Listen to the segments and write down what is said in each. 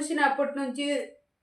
చూసినప్పటి నుంచి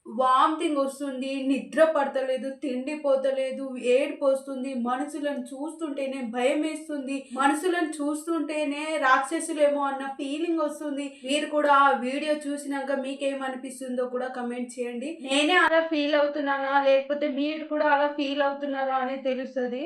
వామిటింగ్ వస్తుంది నిద్ర పడతలేదు తిండి పోతలేదు ఏడుపు వస్తుంది మనుషులను చూస్తుంటేనే భయం వేస్తుంది మనుషులను చూస్తుంటేనే రాక్షసులేమో అన్న ఫీలింగ్ వస్తుంది. మీరు కూడా ఆ వీడియో చూసినాక మీకేమనిపిస్తుందో కూడా కమెంట్ చేయండి. నేనే అలా ఫీల్ అవుతున్నానా? లేకపోతే మీరు కూడా అలా ఫీల్ అవుతున్నారా అని తెలుస్తుంది.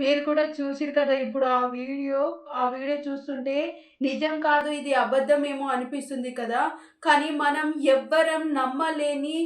మీరు కూడా చూసిరు కదా ఇప్పుడు ఆ వీడియో ఆ వీడియో చూస్తుంటే నిజం కాదు ఇది అబద్ధమేమో అనిపిస్తుంది కదా. కానీ మనం ఎవ్వరం నమ్మలేని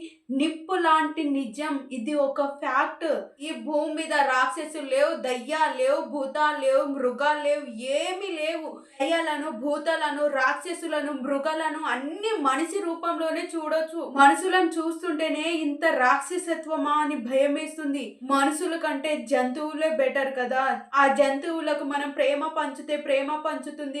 నిప్పు లాంటి నిజం ఇది ఒక ఫ్యాక్ట్. ఈ భూమి మీద రాక్షసులు లేవు దయ్యాలు లేవు భూతాలు లేవు మృగాలు లేవు ఏమీ లేవు. దయ్యాలను భూతాలను రాక్షసులను మృగాలను అన్ని మనిషి రూపంలోనే చూడొచ్చు. మనుషులను చూస్తుంటేనే ఇంత రాక్షసత్వమా అని భయం వేస్తుంది మనుషుల కంటే జంతువులే బెటర్ కదా. కదా? ఆ జంతువులకు మనం ప్రేమ పంచితే ప్రేమ పంచుతుంది.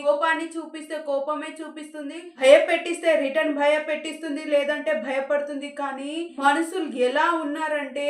కోపాన్ని చూపిస్తే కోపమే చూపిస్తుంది. భయపెట్టిస్తే రిటర్న్ భయపెట్టిస్తుంది లేదంటే భయపడుతుంది. కానీ మనుషులు ఎలా ఉన్నారంటే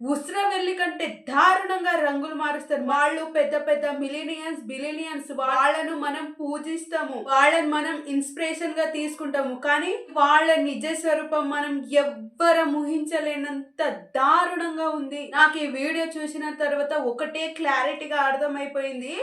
ఉస్ర వెళ్ళి కంటే దారుణంగా రంగులు మారుస్తారు. వాళ్ళు పెద్ద పెద్ద మిలీనియన్స్ బిలినియన్స్ వాళ్ళను మనం పూజిస్తాము. వాళ్ళని మనం ఇన్స్పిరేషన్గా తీసుకుంటాము. కానీ వాళ్ళ నిజ స్వరూపం మనం ఎవ్వరం ఊహించలేనంత దారుణంగా ఉంది. నాకు ఈ వీడియో చూసిన తర్వాత ఒకటే క్లారిటీగా అర్థమైపోయింది.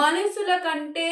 మనుషుల కంటే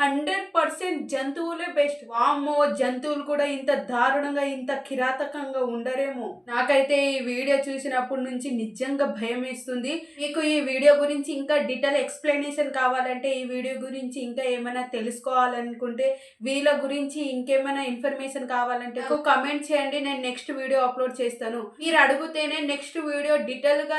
హండ్రెడ్ పర్సెంట్ జంతువులే బెస్ట్ వామ్మో జంతువులు కూడా ఇంత దారుణంగా ఇంత కిరాతకంగా ఉండరేమో. నాకైతే ఈ వీడియో చూసినప్పటి నుంచి నిజంగా భయం వేస్తుంది. మీకు ఈ వీడియో గురించి ఇంకా డీటెయిల్ ఎక్స్ప్లెనేషన్ కావాలంటే ఈ వీడియో గురించి ఇంకా ఏమైనా తెలుసుకోవాలనుకుంటే వీళ్ళ గురించి ఇంకేమైనా ఇన్ఫర్మేషన్ కావాలంటే కమెంట్ చేయండి. నేను నెక్స్ట్ వీడియో అప్లోడ్ చేస్తాను. మీరు అడిగితేనే నెక్స్ట్ వీడియో డీటెయిల్గా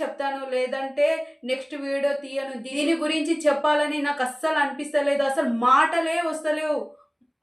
చెప్తాను. లేదంటే నెక్స్ట్ వీడియో తీయను. దీని గురించి చెప్పాలని నాకు అస్సలు అనిపిస్తలేదు. అసలు మాటలే వస్తలేవు.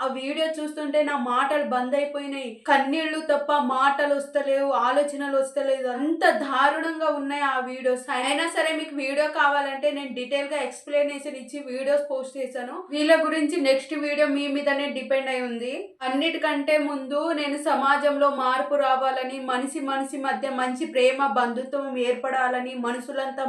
ఆ వీడియో చూస్తుంటే నా మాటలు బంద్ అయిపోయినాయి. కన్నీళ్ళు తప్ప మాటలు వస్తలేవు ఆలోచనలు వస్తలేదు అంత దారుణంగా ఉన్నాయి ఆ వీడియోస్. అయినా సరే మీకు వీడియో కావాలంటే నేను డీటెయిల్గా ఎక్స్ప్లెనేషన్ ఇచ్చి వీడియోస్ పోస్ట్ చేశాను. వీళ్ళ గురించి నెక్స్ట్ వీడియో మీ మీదనే డిపెండ్ అయి ఉంది. అన్నిటికంటే ముందు నేను సమాజంలో మార్పు రావాలని మనిషి మనిషి మధ్య మంచి ప్రేమ బంధుత్వం ఏర్పడాలని మనుషులంతా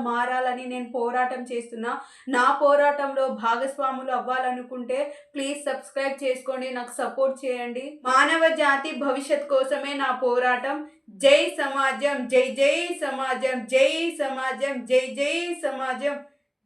మారాలని నేను పోరాటం చేస్తున్నా. నా పోరాటంలో భాగస్వాములు అవ్వాలనుకుంటే ప్లీజ్ సబ్స్క్రైబ్ చేసుకోండి నాకు సపోర్ట్ చేయండి. మానవ జాతి భవిష్యత్ కోసమే నా పోరాటం. జై సమాజం జై జై సమాజం జై సమాజం జై జై సమాజం.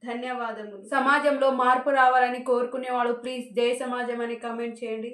ధన్యవాదములు. సమాజంలో మార్పు రావాలని కోరుకునే వాళ్ళు ప్లీజ్ జై సమాజం అని కమెంట్ చేయండి.